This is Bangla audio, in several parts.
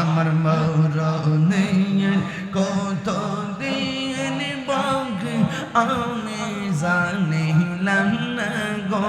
আমার মরণের কত দিন বাকি আমি জানিলাম না গো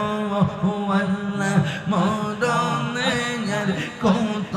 আল্লাহ। মরণের কত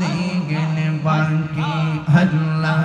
দিন বাকি আল্লাহ।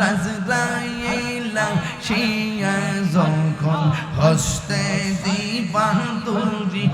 রাজরাইলা শিয়া যখন হস্তে দিবা তুরি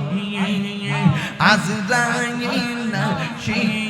আজরাইলা শিয়া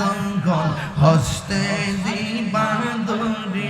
যখন হস্তে দিবা তুরি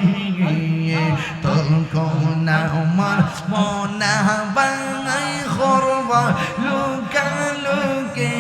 তখন আমার মনা বাঙাই খরবা লুকা লুকে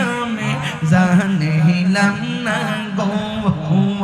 আমি জানিলাম না গো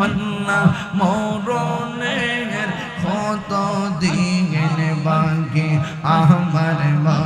আল্লাহ, মরণের কত দিন বাকি আমার মরণের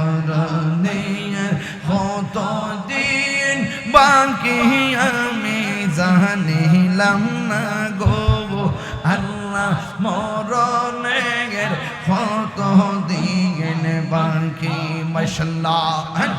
মশাল্লাহ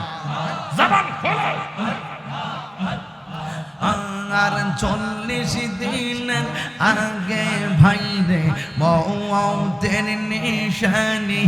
জবান খোলো। আর চল্লিশ দিন আগে ভাইরে মৌতের নিশানি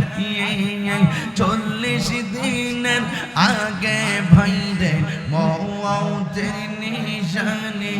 চল্লিশ দিনের আগে ভাইরে মৌতের নিশানি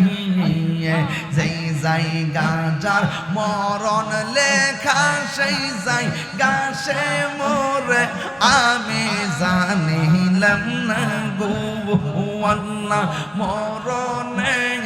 যেই জায়গা যার মরণ লেখা, সেই যাই গাছে মোরে। আমি জানিলাম না গো, আল্লাহ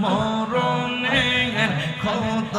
মরণের কত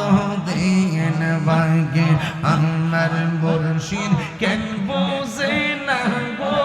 দিন বাগে আমার বর্ষির কেন বোঝে না গো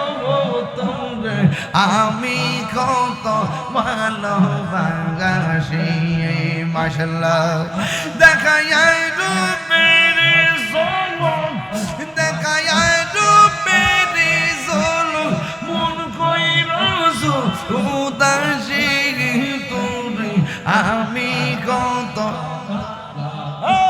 তোরে আমি কত ভালোবাসি মাসাল্লাহ দেখা রূপের জলম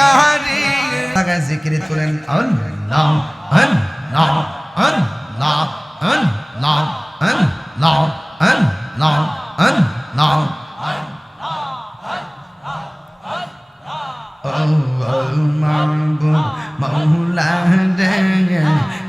ভিখারি লাগায় জিকির করেন আল্লাহ আল্লাহ আল্লাহ আল্লাহ আল্লাহ আল্লাহ আল্লাহ। মৌলা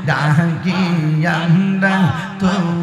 ডাকি আমরা তোমারে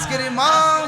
আজকের মাহফিল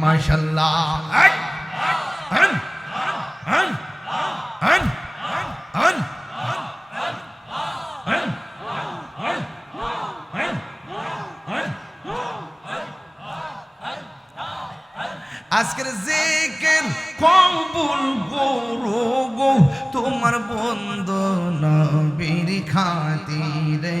আজকের জিকির কবুল করো গো। তোমার বন্ধু নবীর খাতিরে।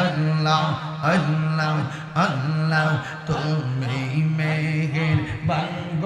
আল্লাহ আল্লাহ আল্লাহ তুমি মেঘের বাঙ্গ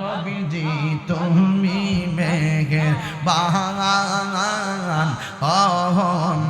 নবীজি তুমি মেঘের বাগান আহ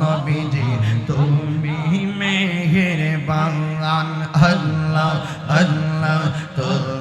নবীজি তুমি মেঘের বাংলান আল্লাহ আল্লাহ তুমি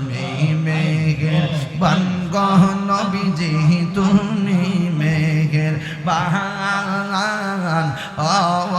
নবীজি তুমি মেঘের বাহান। আহ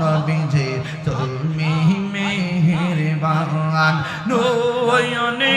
নবীজি, তুমি মেহের বাংলান নয়নে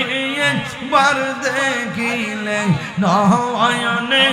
একবার দেখিলে, নয়নে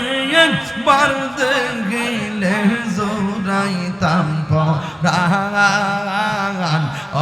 একবার দেখিলে জোরাইতাম পরাণ ও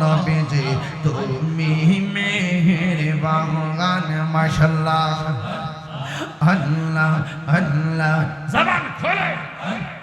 নবীজি, তুমি মেহের বাগান মাশাল্লাহ। আল্লাহ আল্লাহ। জবান খোলে।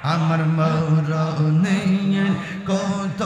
আমার মরণে কত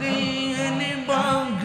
দিন বাগ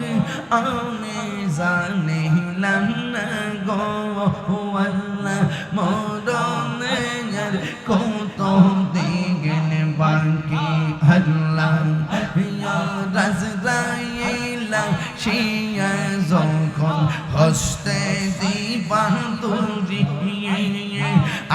আমি জানিলাম না গো। আল্লাহ মরণে কত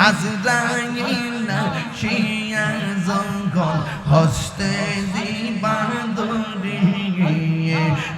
আজরাইলা শিয়া যখন হস্তে দিবান তুরি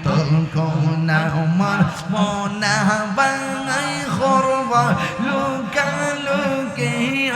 তখন আমার মনা বাঙাই খরবা লুকা লুকে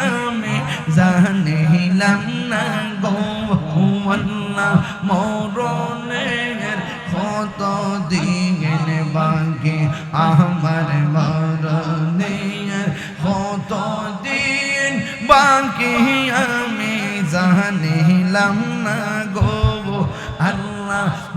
আমি জানিলাম না গো আল্লাহ মরণের কত দিন বাকি আমার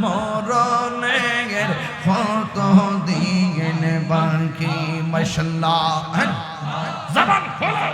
মরণের কত দিন বাকি, মশাল্লাহ। জবান খোলে।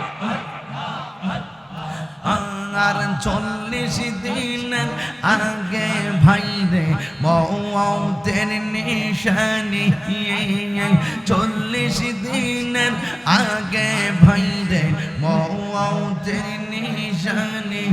আর চল্লিশ দিন আগে ভাইরে মৌতের নিশানি চল্লিশ দিনের আগে ভাইরে মৌতের নিশানি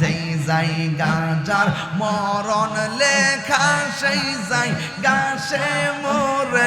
যেই জায়গা যার মরণ লেখা সেই জায়গা সে মোরে।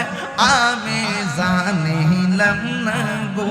আমি জানিলাম না গো,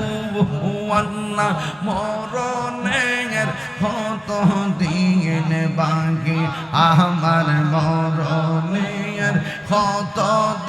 আল্লাহ মরণের কত দিন বাকি। আমার মরণের কত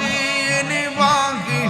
দিন বাকি।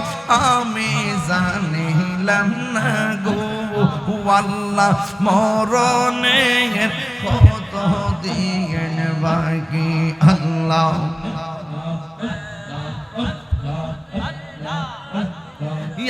আমি জানিলাম না গো, আল্লাহ মরণের বাকি আল্লাহ।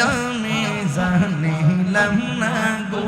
আমি জানিলাম না গো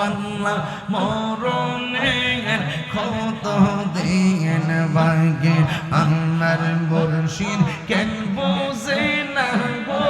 আল্লাহ মরণের কত দিন বাগে আমার বর্ষির কেন বোঝে না গো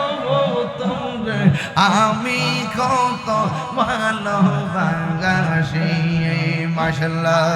তোরে আমি কত ভালোবাসি মাসাল্লাহ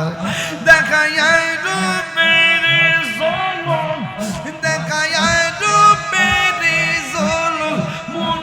দেখাই রূপের জলম দেখায় রূপের জলম, মন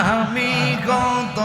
আমি কত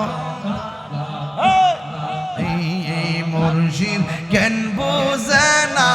মুর্শিদ কেন বোঝে না?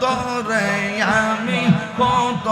তোরে আমি কত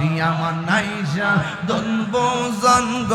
আমার নাইশা দনব জনগ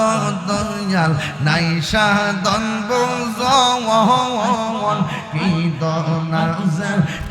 দয়াল নাইশা দনব জন কি দনাজ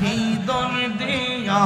কি দন দিয়া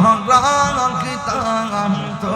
রাখতাম তো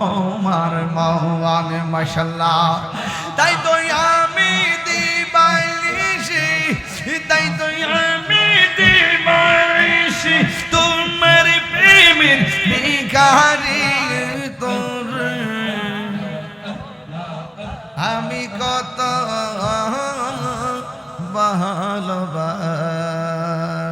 ওমার মাওয়ান, মাশাল্লাহ। তাই তো আমি